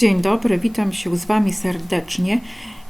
Dzień dobry, witam się z Wami serdecznie.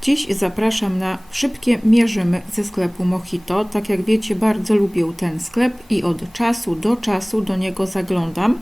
Dziś zapraszam na szybkie mierzymy ze sklepu Mojito. Tak jak wiecie, bardzo lubię ten sklep i od czasu do czasu do niego zaglądam.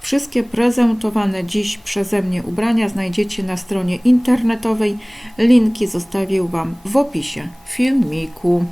Wszystkie prezentowane dziś przeze mnie ubrania znajdziecie na stronie internetowej. Linki zostawię Wam w opisie filmiku.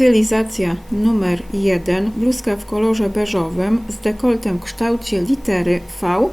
Stylizacja numer 1. Bluzka w kolorze beżowym z dekoltem w kształcie litery V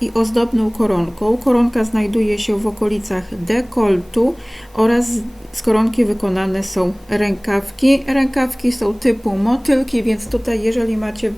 i ozdobną koronką. Koronka znajduje się w okolicach dekoltu oraz z koronki wykonane są rękawki. Rękawki są typu motylki, więc tutaj jeżeli macie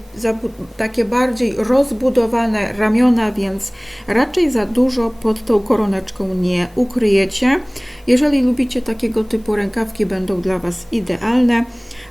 takie bardziej rozbudowane ramiona, więc raczej za dużo pod tą koroneczką nie ukryjecie. Jeżeli lubicie takiego typu rękawki, będą dla Was idealne.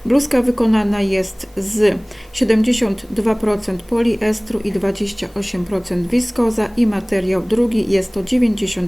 Bluzka wykonana jest z 72% poliestru i 28% wiskoza i materiał drugi jest to 90%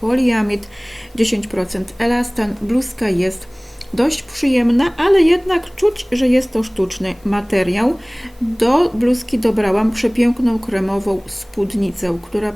poliamid, 10% elastan. Bluzka jest dość przyjemna, ale jednak czuć, że jest to sztuczny materiał. Do bluzki dobrałam przepiękną kremową spódnicę, która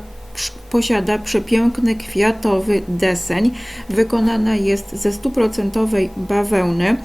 posiada przepiękny kwiatowy deseń. Wykonana jest ze stuprocentowej bawełny.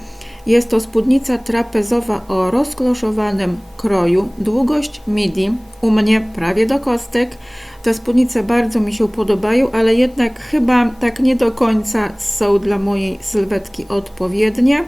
Jest to spódnica trapezowa o rozkloszowanym kroju, długość midi, u mnie prawie do kostek. Te spódnice bardzo mi się podobają, ale jednak chyba tak nie do końca są dla mojej sylwetki odpowiednie.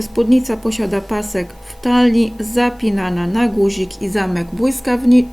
Spódnica posiada pasek w talii, zapinana na guzik i zamek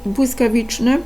błyskawiczny.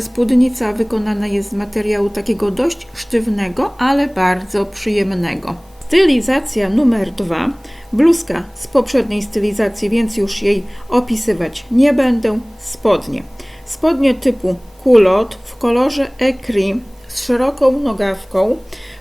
Spódnica wykonana jest z materiału takiego dość sztywnego, ale bardzo przyjemnego. Stylizacja numer dwa. Bluzka z poprzedniej stylizacji, więc już jej opisywać nie będę. Spodnie. Spodnie typu kulot w kolorze ecri z szeroką nogawką.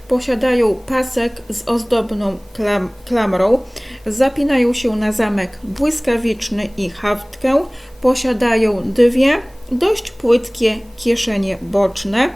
Posiadają pasek z ozdobną klam klamrą. Zapinają się na zamek błyskawiczny i haftkę. Posiadają dwie dość płytkie kieszenie boczne.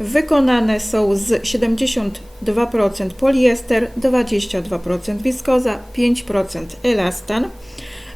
Wykonane są z 72% poliester, 22% wiskoza, 5% elastan.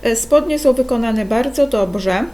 E, Spodnie są wykonane bardzo dobrze.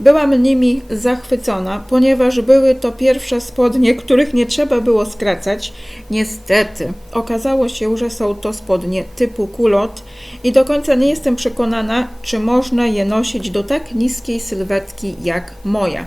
Byłam nimi zachwycona, ponieważ były to pierwsze spodnie, których nie trzeba było skracać. Niestety, okazało się, że są to spodnie typu kulot i do końca nie jestem przekonana, czy można je nosić do tak niskiej sylwetki jak moja.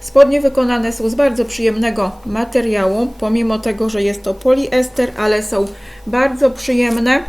Spodnie wykonane są z bardzo przyjemnego materiału, pomimo tego, że jest to poliester, ale są bardzo przyjemne.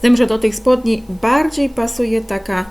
tym, że do tych spodni bardziej pasuje taka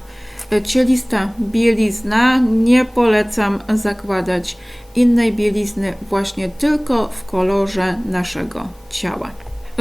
e, cielista bielizna. Nie polecam zakładać innej bielizny właśnie tylko w kolorze naszego ciała.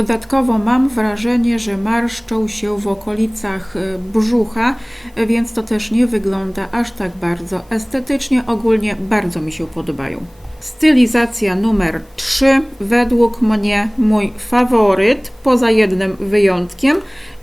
Dodatkowo mam wrażenie, że marszczą się w okolicach y, brzucha, y, więc to też nie wygląda aż tak bardzo estetycznie. Ogólnie bardzo mi się podobają. Stylizacja numer 3, według mnie mój faworyt, poza jednym wyjątkiem.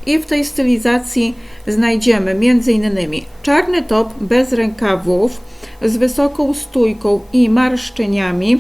I w tej stylizacji znajdziemy m.in. czarny top bez rękawów z wysoką stójką i marszczeniami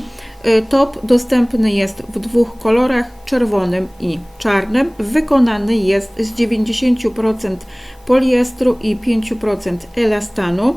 Y, top dostępny jest w dwóch kolorach, czerwonym i czarnym. Wykonany jest z 90% poliestru i 5% elastanu.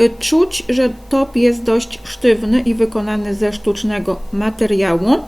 Y, czuć, że top jest dość sztywny i wykonany ze sztucznego materiału.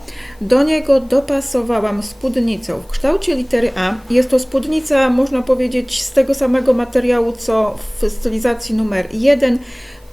Do niego dopasowałam spódnicę w kształcie litery A. Jest to spódnica, można powiedzieć, z tego samego materiału co w stylizacji numer 1,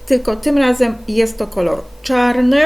tylko tym razem jest to kolor czarny.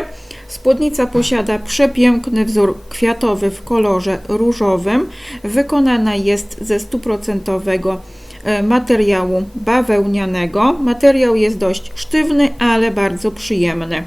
Spódnica posiada przepiękny wzór kwiatowy w kolorze różowym. Wykonana jest ze stuprocentowego e, materiału bawełnianego. Materiał jest dość sztywny, ale bardzo przyjemny.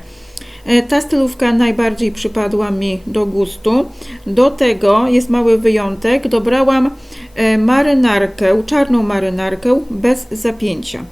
E, ta stylówka najbardziej przypadła mi do gustu. Do tego jest mały wyjątek. Dobrałam e, marynarkę, czarną marynarkę bez zapięcia.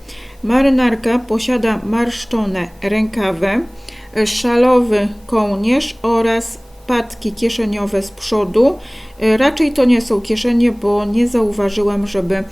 Marynarka posiada marszczone rękawy szalowy kołnierz oraz patki kieszeniowe z przodu. E, raczej to nie są kieszenie, bo nie zauważyłam, żeby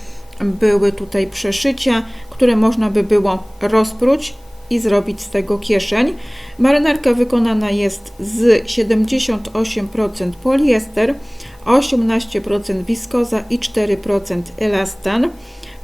były tutaj przeszycia, które można by było rozpróć i zrobić z tego kieszeń. Marynarka wykonana jest z 78% poliester, 18% wiskoza i 4% elastan.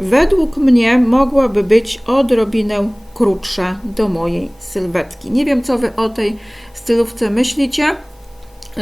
Według mnie mogłaby być odrobinę krótsza do mojej sylwetki. Nie wiem, co Wy o tej stylówce myślicie.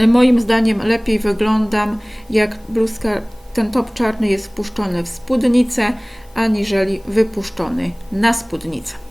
Moim zdaniem lepiej wyglądam, jak bluzka, ten top czarny jest wpuszczony w spódnicę, aniżeli wypuszczony na spódnicę.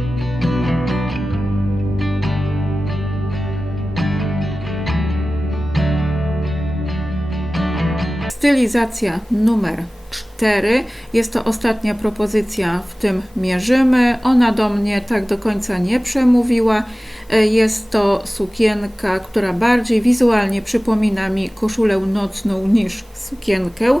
Stylizacja numer 4. Jest to ostatnia propozycja w tym mierzymy. Ona do mnie tak do końca nie przemówiła. E, jest to sukienka, która bardziej wizualnie przypomina mi koszulę nocną niż sukienkę.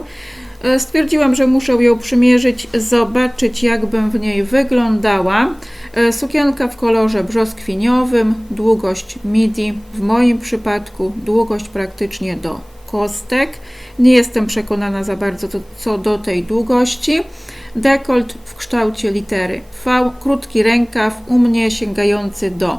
E, stwierdziłam, że muszę ją przymierzyć, zobaczyć jakbym w niej wyglądała. E, sukienka w kolorze brzoskwiniowym, długość midi, w moim przypadku długość praktycznie do kostek. Nie jestem przekonana za bardzo co, co do tej długości. Dekolt w kształcie litery V, krótki rękaw, u mnie sięgający do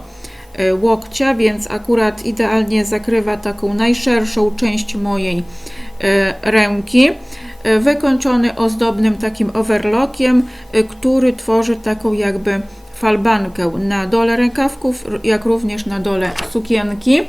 e, łokcia, więc akurat idealnie zakrywa taką najszerszą część mojej e, ręki. E, wykończony ozdobnym takim overlockiem, który tworzy taką jakby falbankę na dole rękawków, jak również na dole sukienki.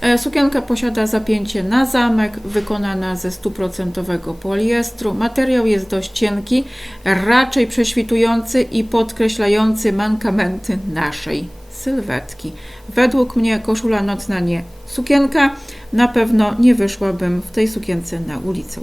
E, sukienka posiada zapięcie na zamek, wykonana ze stuprocentowego poliestru. Materiał jest dość cienki, raczej prześwitujący i podkreślający mankamenty naszej sylwetki. Według mnie koszula nocna nie sukienka, na pewno nie wyszłabym w tej sukience na ulicę.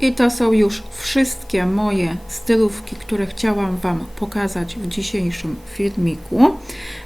I to są już wszystkie moje stylówki, które chciałam Wam pokazać w dzisiejszym filmiku.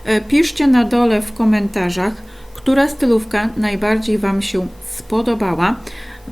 E, piszcie na dole w komentarzach, która stylówka najbardziej Wam się spodobała.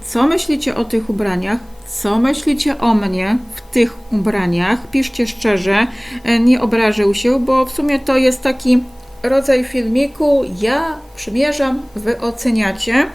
Co myślicie o tych ubraniach? Co myślicie o mnie w tych ubraniach? Piszcie szczerze, e, nie obrażył się, bo w sumie to jest taki rodzaj filmiku. Ja przymierzam, Wy oceniacie.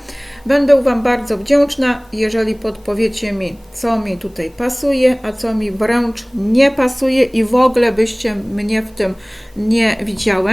Będę Wam bardzo wdzięczna, jeżeli podpowiecie mi, co mi tutaj pasuje, a co mi wręcz nie pasuje i w ogóle byście mnie w tym nie widziały.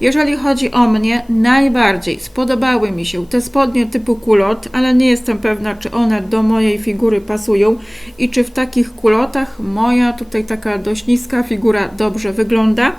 Jeżeli chodzi o mnie, najbardziej spodobały mi się te spodnie typu kulot, ale nie jestem pewna, czy one do mojej figury pasują i czy w takich kulotach moja tutaj taka dość niska figura dobrze wygląda.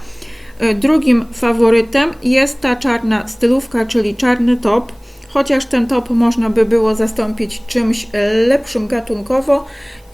E, drugim faworytem jest ta czarna stylówka, czyli czarny top chociaż ten top można by było zastąpić czymś lepszym gatunkowo.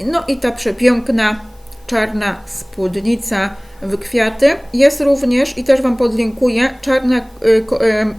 No i ta przepiękna czarna spódnica w kwiaty. Jest również, i też Wam podlinkuję, czarna y,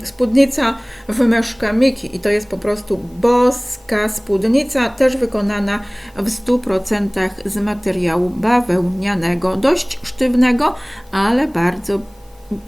y, spódnica w myszkę Miki. I to jest po prostu boska spódnica, też wykonana w 100% z materiału bawełnianego. Dość sztywnego, ale bardzo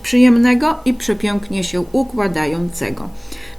przyjemnego i przepięknie się układającego.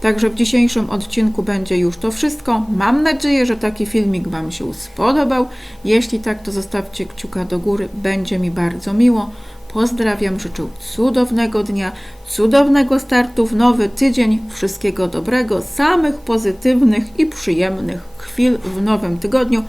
Także w dzisiejszym odcinku będzie już to wszystko. Mam nadzieję, że taki filmik Wam się spodobał. Jeśli tak, to zostawcie kciuka do góry, będzie mi bardzo miło. Pozdrawiam, życzę cudownego dnia, cudownego startu w nowy tydzień, wszystkiego dobrego, samych pozytywnych i przyjemnych chwil w nowym tygodniu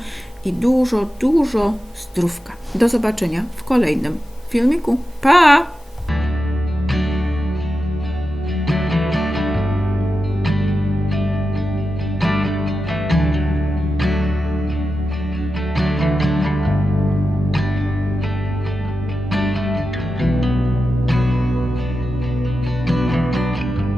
i dużo, dużo zdrówka. Do zobaczenia w kolejnym filmiku. Pa!